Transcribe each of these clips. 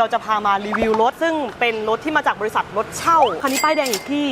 เราจะพามารีวิวรถ ซึ่งเป็นรถที่มาจากบริษัทรถเช่า คันนี้ป้ายแดงอยู่ที่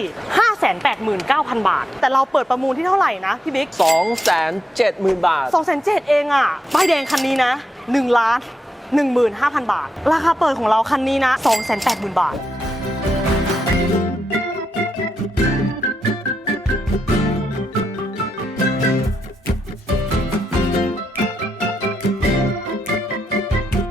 589,000 บาท แต่เราเปิดประมูลที่เท่าไหร่นะพี่บิ๊ก270,000 บาท2 7 0 0เองอะ ป้ายแดงคันนี้นะ1ล้าน15,000 บาท ราคาเปิดของเราคันนี้นะ 280,000 บาท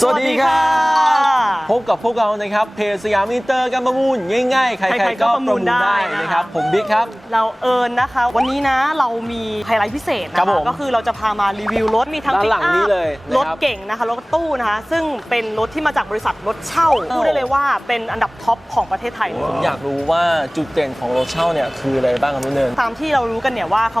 สวัสดีครับสวัสดีค่ะ พบกับพวกเรานะครับเพจสยามอินเตอร์การประมูลง่ายๆ ใครใครๆๆก็ก็ปประระมูมูลลได้ได้นะคะนะครับ ผมบิ๊กครับ เราเอิญนะคะ วันนี้นะเรามีไฮไลท์พิเศษนะครัคะบผมก็คือเราจะพามารีวิวรถมีทั้งด้านหลัง pick up นี้เลยนะครับรถเก่งนะคะรถตู้นะคะ ซึ่งเป็นรถที่มาจากบริษัทรถเช่าพูดได้เลยว่าเป็นอันดับท็อปของประเทศไทยเลยผมอยากรู้ว่าจุดเด่นของรถเช่าเนี่ยคืออะไรบ้างครับคุณเนิน ตามที่เรารู้กันเนี่ยว่าเขา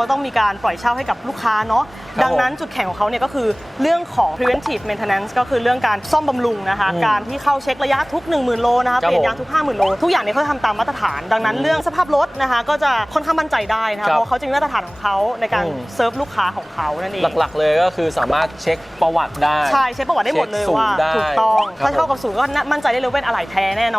ก็ต้องมีการปล่อยเช่าให้กับลูกค้าเนาะ ครับดังนั้นจุดแข็งของเขาเนี่ยก็คือเรื่องของ preventive maintenance ก็คือเรื่องการซ่อมบำรุงนะคะ อืมการที่เข้าเช็คระยะทุก 10,000 โลนะคะ ครัเปบลี่ยนยางทุก 50,000 โล ทุกอย่างเนี่ยเขาทำตามมาตรฐาน ดังนั้นอืมเรื่องสภาพรถนะคะ ก็จะค่อนข้างมั่นใจได้นะคะครับเพราะเขาจะมีมาตรฐานของเขาในการอืม เซิร์ฟลูกค้าของเขานั่นเอง หลักๆเลยก็คือสามารถเช็คประวัติได้ ใช่เช็คประวัติได้หมดเลยเช็คศูนย์ว่าได้ถูกต้องครับ ถ้าเท่ากับศูนย์ก็มั่นใจได้เลยว่าเป็นอะไหล่แท้แน่น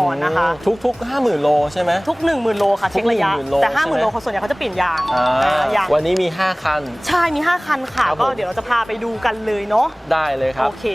อนนะคะ ทุกทุกๆ50,000โลใช่ไหม ทุก10,000 โลค่ะเช็คระยะทุก10,000โลแต่ ใช่ไหม 50,000 โลเขาส่วนใหญ่เขาจะเปลี่ยนยางอ่าอ่ายาง วันนี้มี 5 คัน ใช่มี 5 คันค่ะครับก็ผมเดี๋ยวเราจะพาไปดูกันเลยเนาะได้เลยครับ โอเค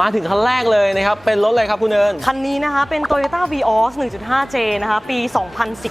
มาถึงคันแรกเลยนะครับ เป็นรถอะไรครับคุณเนินคันนี้นะคะเป็น Toyota Vios 1.5J นะคะ ปี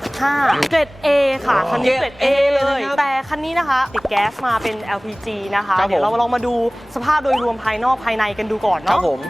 2015 เกรด A ค่ะ คันนี้เกรด A เลยนะครับแต่คันนี้นะคะ ติดแก๊สมาเป็น LPG นะคะ ครับผม เดี๋ยวเรามาลองมาดูสภาพโดยรวมภายนอกภายในกันดูก่อนครับเนาะผม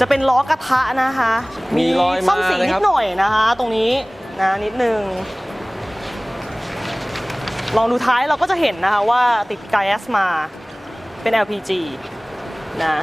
จะเป็นล้อกระทะนะคะมีรอยมาซ่อมสีนินะครัดบหน่อยนะคะ ตรงนี้นะนิดนึง ลองดูท้ายเราก็จะเห็นนะคะว่าติดแก๊สมาเป็น LPG นะ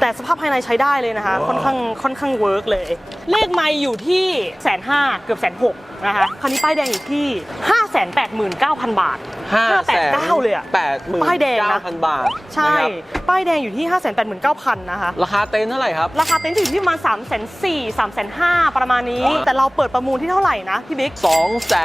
แต่สภาพภายในใช้ได้เลยนะคะ ค่อนข้างค่อนข้างเวิร์กเลย เลขไม่อยู่ที่แสนห้าเกือบแสนหกนะคะคันนี้ป้ายแดงอยู่ที่ 5 8 9 0 0 0 บาท 589เลยอะแปดหมื่นป้ายแดงนะเก้าพันบาท ใช่นะครับป้ายแดงอยู่ที่ 5 8 9 0 0 0 นะคะ ราคาเต็นท์เท่าไหร่ครับ ราคาเต็นท์อยู่ที่ประมาณ 3 4 0 0 0 3 5 0 0ประมาณนี้ แต่เราเปิดประมูลที่เท่าไหร่นะ พี่บิ๊ก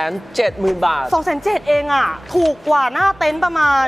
270,000 บาท 2 7 0 0 0เองอะ ถูกกว่าหน้าเต็นท์ประมาณ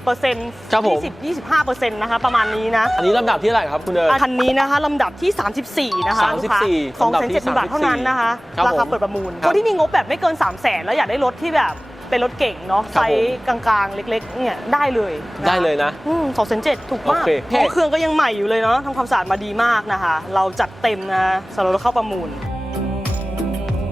20%ครับผม20 25%นะคะ ประมาณนี้นะ อันนี้ลำดับที่เท่าไหร่ครับคุณเดินอะคันนี้นะคะลำดับที่ 34 นะคะลูกค้า34สองลำดับแสนที่เจ็ดหมื่นบาทเท่านั้นนะคะครับราคาผมเปิดประมูลครับคนที่มีงบแบบไม่เกิน 3 0 0แสนแล้วอยากได้รถที่แบบ เป็นรถเก่งเนาะครัไซบผมส์กลางๆ เล็กๆเนี่ยได้เลยะได้เลยนะอืมสองแสนเจ็ดถูกมากโอเคห้องเครื่องก็ยังใหม่อยู่เลยเนาะทำความสะอาดมาดีมากนะคะ เราจัดเต็มนะสำหรับรถเข้าประมูล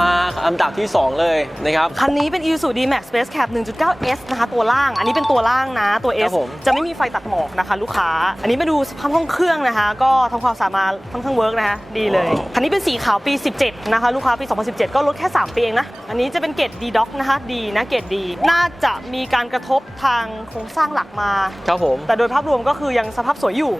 มาอันดับที่ 2 เลยนะครับ คันนี้เป็น Isuzu D-Max Space Cab 1.9S นะคะตัวล่าง อันนี้เป็นตัวล่างนะตัว ครั S บผม จะไม่มีไฟตัดหมอกนะคะลูกค้า อันนี้มาดูสภาพห้องเครื่องนะคะ ก็ทำความสะอาดมาค่อนข้างเวิร์กนะคะดีเลย คันนี้เป็นสีขาวปี 17 นะคะ ลูกค้าปี 2017 ก็ลดแค่ 3 ปีเองนะ อันนี้จะเป็นเกรด D Doc นะคะดีนะเกรดดี น่าจะมีการกระทบทางโครงสร้างหลักมา ครับผม แต่โดยภาพรวมก็คือยังสภาพสวยอยู่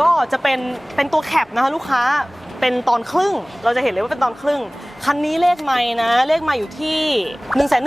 ก็จะเป็นเป็นตัวแคปนะคะลูกค้าเป็นตอนครึ่ง เราจะเห็นเลยว่าเป็นตอนครึ่ง คันนี้เลขไม่นะ เลขไม่อยู่ที่ 1 1 3 7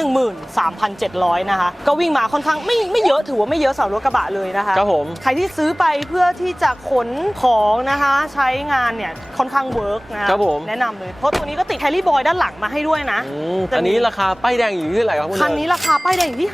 0 0 นะคะ ก็วิ่งมาค่อนข้างไม่ไม่เยอะถือว่าไม่เยอะสำหรับรถกระบะเลยนะคะครับผมใครที่ซื้อไปเพื่อที่จะขนของนะคะ ใช้งานเนี่ยค่อนข้างเวิร์กนะครับผม แนะนำเลย เพราะตัวนี้ก็ติดแคลรี่บอยด้านหลังมาให้ด้วยนะ อืมอันนี้ราคาป้ายแดงอยู่ที่เท่าไหร่ครับคุณเดิคันนี้ราคาป้ายแดงอยู่ที่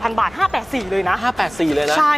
584,000 บาท 584 เลยนะ584เลยนะ ใช่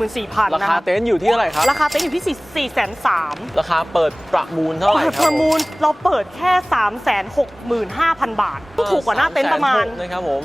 584,000รานะคาคะเต็นท์อยู่ที่เท่าไหร่ครับ ราคาเต็นท์อยู่ที่4 4 3 0ราคาเปิดประมูลเท่าไหร่เปิดคปรับระมูลเราเปิดแค่ 3 6 5 0 0 0 บาท ถูกกว่าหน้าเต็นท์ประมาณ360,000นะครับผม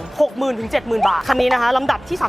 60,000ถึง70,000 บาท คันนี้นะคะลำดับที่ 37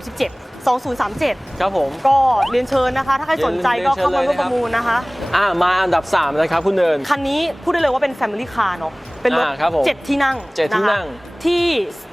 2037 ครับผม ก็เรียนเชิญนะคะ ถ้าใครสนใจก็เข้ามาร่วมเรียนเชิญเลยนะครับประมูลนะคะ อ่ามาอันดับ 3 นะครับคุณเดิน คันนี้พูดได้เลยว่าเป็น Family Car เนาะ เป็นรถอ่าครับผมเจ็ดที่นั่งเจ็ดที่ะคะนั่งที่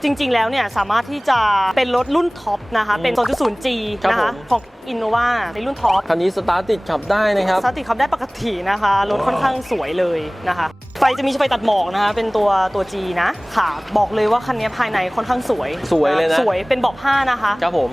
จริงๆแล้วเนี่ยสามารถที่จะเป็นรถรุ่นท็อปนะคะ เป็น 2.0G ครับนะคะผม ของ Innova ในรุ่นท็อป คันนี้สตาร์ทติดขับได้นะครับ สติขับได้ปกตินะคะ รถค่อนข้างสวยเลยนะคะ ไฟจะมีไฟตัดหมอกนะคะ เป็นตัวตัว G นะ ค่ะ บอกเลยว่าคันนี้ภายในค่อนข้างสวยสวยเลยนะ สวยเป็นเบาะผ้านะคะ ครับผม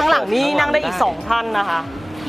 ข้างหลังนี่นั่งได้อีก 2 ท่านนะคะ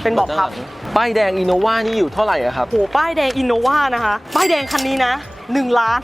เป็นเบาะพับ ป้ายแดงอินโนวานี่อยู่เท่าไหร่อะครับ โหป้ายแดงอินโนวานะคะ ป้ายแดงคันนี้นะ1ล้าน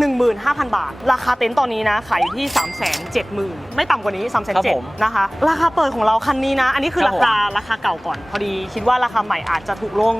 15,000 บาท ราคาเต็นท์ตอนนี้นะขายอยู่ที่ 370,000 ไม่ต่ำกว่านี้ 3 7 0ครับผม0 0นะคะ ราคาเปิดของเราคันนี้นะ อันนี้คือครัราบผมคาราคาเก่าก่อน พอดีคิดว่าราคาใหม่อาจจะถูกลง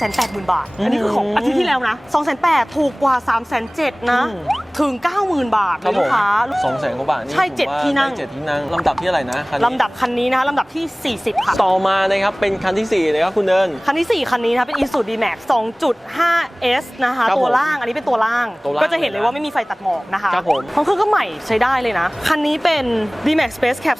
280,000 บาท อันนี้คือของอืมอาทิตย์ที่แล้วนะ 280,000ถูกกว่า 370,000นะอืม ถึง 90,000 บาทครับเลยผลูมกค้า สองแสนกว่าบาทนี่ใช่ผมเจ็ดว่าที่นั่ง ไเจ็ดที่นั่งลำดับที่อะไรนะคันนี้ลำดับคันนี้นะคะลำดับที่ 40 ค่ะ ต่อมานะครับเป็นคันที่สี่นะครับคุณเดิน คันที่ 4 คันนี้นะคะเป็น Isuzu D-Max 2.5S นะคะ ครับผมตัวล่างอันนี้เป็นตัวล่าง ตัวล่างก็จะเห็นเลยว่าไม่มีไฟตัดหมอกนะคะครับผมของเครื่องก็ใหม่ใช้ได้เลยนะ คันนี้เป็น D-Max Space Cap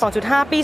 2.5 ปี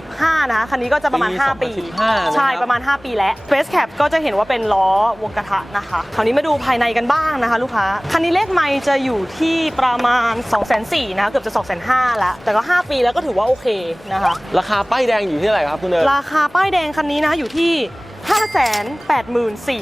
2015 นะคะ คันนี้ก็จะประมาณ5ปี 2015ใช่นคบประมาณ 5 ปีแล้ว Space Cap ก็จะเห็นว่าเป็นล้อวงกระทะนะคะ คราวนี้มาดูภายในกันบ้างนะคะ ลูกค้า คันนี้เลขไมล์จะอยู่ที่ประมาณ 2 4 0 0 0นะคะเกือบจะ 2 5 0 0 0แล้วแต่ก็ 5 ปีแล้วก็ถือว่าโอเคนะคะราคาป้ายแดงอยู่ที่เท่าไหร่ครับคุณเดินราคาป้ายแดงคันนี้นะคะอยู่ที่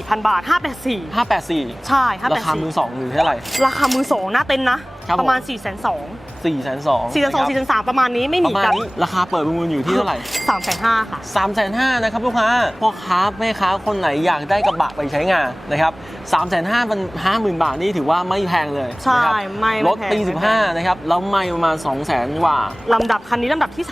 584,000 บาท 584 584 ใช่ราคามือ584สองอยู่ที่เท่าไหร่ ราคามือสองหน้าเต็นท์นะ ครับประมาณผม4 2 0 0 0 4 2 0 0 0 4 2 0 0 4 3ประมาณนี้ไม่หปนีระมาณกันนี้ราคาเปิดประมูลอยู่ที่เท่าไหร่3 5 0 0ค่ะ 3 5 0 0 0นะครับลูกค้าพ่อค้าแม่ค้าคนไหนอยากได้กระบะไปใช้งานนะครับ3 5 0 0 0มัน50,000 บาทนี่ถือว่าไม่แพงเลยใช่นะครับไม่ไม่รถปีแพงไม่แพง 15 นะครับ แล้วไม่ประมาณ 2 0 0 0 0 0กว่า ลำดับคันนี้ลำดับที่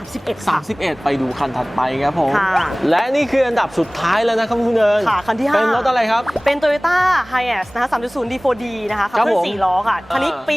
31ค่ะ 31 ไปดูคันถัดไปครับผม ค่ะและนี่คืออันดับสุดท้ายแล้วนะครับคุณเดินค่ะคันที่ห้า เป็นรถอะไรครับ เป็น Toyota Hiace นะคะ3.0 D4D นะคะขับครับเคลื่อผมนสี่ล้อค่ะ คันนี้อ่า ปี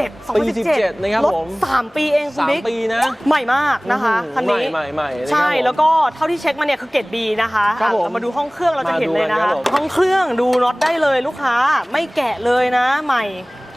17ปี17 2017นะครับรถผม3ปีเองคุณบิ๊ก3ปีนะ ใหม่มากนะคะอืมคันนี้ใหม่ใหม่ๆนะครับใช่ผมแล้วก็เท่าที่เช็คมาเนี่ยคือเกรด B นะคะครับอะผมเรามาดูห้องเครื่องเราจะเห็นเลยนะมาดูกันครัคะบผมห้องเครื่องดูน็อตได้เลยลูกค้าไม่แกะเลยนะใหม่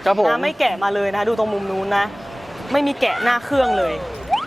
ครับผมนะไม่แกะมาเลยนะคะดูตรงมุมนู้นนะ ไม่มีแกะหน้าเครื่องเลย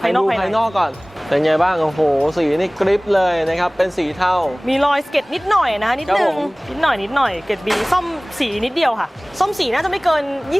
ภายนอกดูภายภายในนอกก่อน เป็นไงบ้าง โอ้โห สีนี่กริปเลยนะครับ เป็นสีเทา มีรอยสเก็ตนิดหน่อยนะคะนิดครับนึผงมนิดหน่อยนิดหน่อย เกรด B ซ่อมสีนิดเดียวค่ะซ่อมสีน่าจะไม่เกินอ่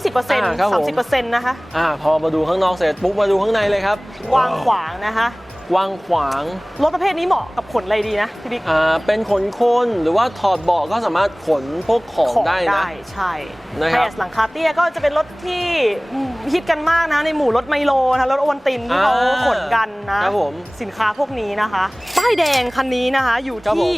าครับผม20% 30%นะคะ อ่า พอมาดูข้างนอกเสร็จปุ๊บมาดูข้างในเลยครับ กว้างขวางนะคะ กว้างขวาง รถประเภทนี้เหมาะกับขนอะไรดีนะพี่บิ๊กอ่าเป็นขนคนหรือว่าถอดเบาะก็สามารถขนพวกของได้นะ ใช่นะครับไฮแอสหลังคาเตี้ยก็จะเป็นรถที่อืมฮิตกันมากนะ ในหมู่รถไมโลนะรถโอวันตินที่เขาอ่าขนกันนะครับผมสินค้าพวกนี้นะคะ ป้ายแดงคันนี้นะคะ อยู่ครับผที่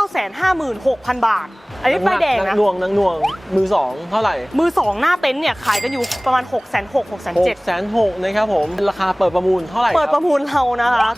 956,000 บาท อันนี้ป้ายแดงนันะกหน่วงนักหน่วงมือสองเท่าไหร่ มือสองหน้าเต็นท์เนี่ยขายกันอยู่ประมาณ 6 6 0 0 0 6ห7 0กแสนหกนะครับผม ราคาเปิดประมูลเท่าไหร่0เปิดประมูลเรานะคะ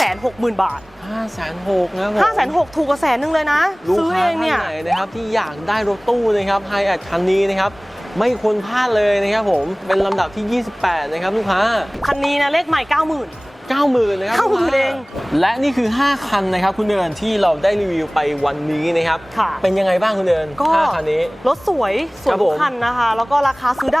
560,000 บาทห้าแสนหกนะครับผม560,000ถูกกว่าแสนนึงเลยนะลูกซื้อค้าเองท่านเนี่ยไหนนะครับที่อยากได้รถตู้นะครับไฮแอดคันนี้นะครับไม่ควรพลาดเลยนะครับผมเป็นลำดับที่ 28 นะครับลูกค้าคันนี้นะเลขใหม่ 90,000 90,000นะครับ90,000ลูกค้าเองและนี่คือ 5 คันนะครับคุณเดินที่เราได้รีวิวไปวันนี้นะครับค่ะ เป็นยังไงบ้างคุณเดินก็ห้าคันนี้ รถสวยสวยครับทุผกมคันนะคะ แล้วก็ราคาซื้อไ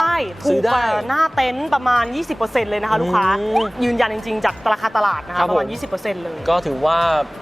ด้ซื้ถูอกได้กว่าหน้าเต็นท์ประมาณ 20%เลยนะคะลูกค้า อืมยืนยันจริงๆ จากราคาตลาดนะครัคะบประมาณ ผม 20%เลย ก็ถือว่า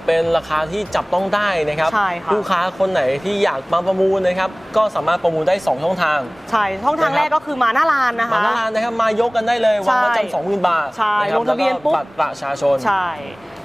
เป็นราคาที่จับต้องได้นะครับใช่ค่ะ ลูกค้าคนไหนที่อยากมาประมูลนะครับก็สามารถประมูลได้ 2 ช่องทาง ใช่ช่องทางนะครับแรกก็คือมาหน้าร้านนะมาคะหน้าร้านนะครับมายกกันได้เลยวางประใช่ จำสองหมื่นบาทใช่ครัลงทะเบียนปุ๊บแล้วก็บัตรประชาชน ใช่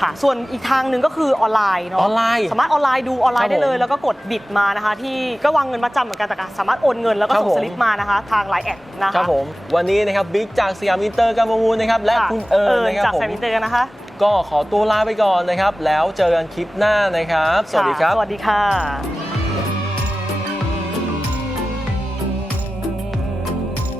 ค่ะ ส่วนอีกทางหนึ่งก็คือออนไลน์เนาะออนไลน์สามารถออนไลน์ดูออนไลน์ครับได้เลยผมแล้วก็กดบิดมานะคะ ที่ก็วางเงินมาจำเหมือนกันแต่ก็สามารถโอนเงินแล้วก็ครับส่งผมสลิปมานะคะทางไลน์แอดนะครัคะบผมวันนี้นะครับบิ๊กจากสยามอินเตอร์การประมูลนะครับและค่ะคุณเอิญนะครับจากผมแซมมินเตอร์นะคะ ก็ขอตัวลาไปก่อนนะครับ แล้วเจอกันคลิปหน้านะครับ สวัสดีครับะสวัสดีค่ะ